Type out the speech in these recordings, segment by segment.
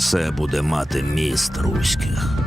Все буде мати міст руських,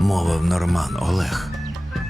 мовив норман Олег.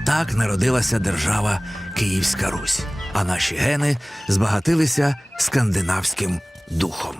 Так народилася держава Київська Русь, а наші гени збагатилися скандинавським духом.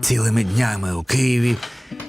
Цілими днями у Києві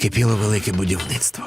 кипіло велике будівництво.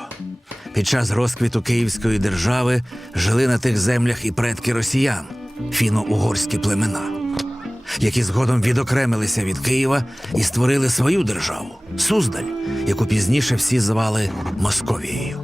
Під час розквіту Київської держави жили на тих землях і предки росіян, фіно-угорські племена, які згодом відокремилися від Києва і створили свою державу Суздаль, яку пізніше всі звали Московією.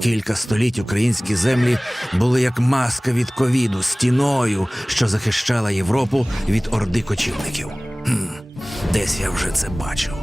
Кілька століть українські землі були як маска від ковіду, стіною, що захищала Європу від орди кочівників. Хм, десь я вже це бачив.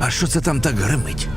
А що це там так гримить?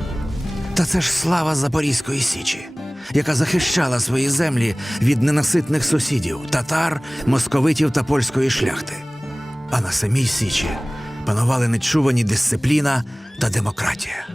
Та це ж слава Запорізької Січі, яка захищала свої землі від ненаситних сусідів татар, московитів та польської шляхти. А на самій Січі панували нечувані дисципліна та демократія.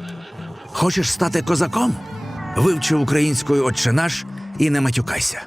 Хочеш стати козаком? Вивчи українською «Отче наш» і не матюкайся.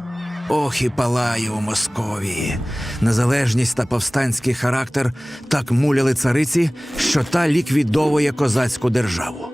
Ох, і палає у Московії. Незалежність та повстанський характер так муляли цариці, що та ліквідовує козацьку державу.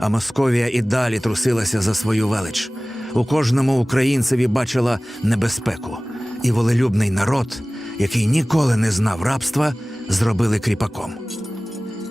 А Московія і далі трусилася за свою велич. У кожному українцеві бачила небезпеку, і волелюбний народ, який ніколи не знав рабства, зробили кріпаком.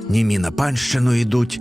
Німі на панщину йдуть,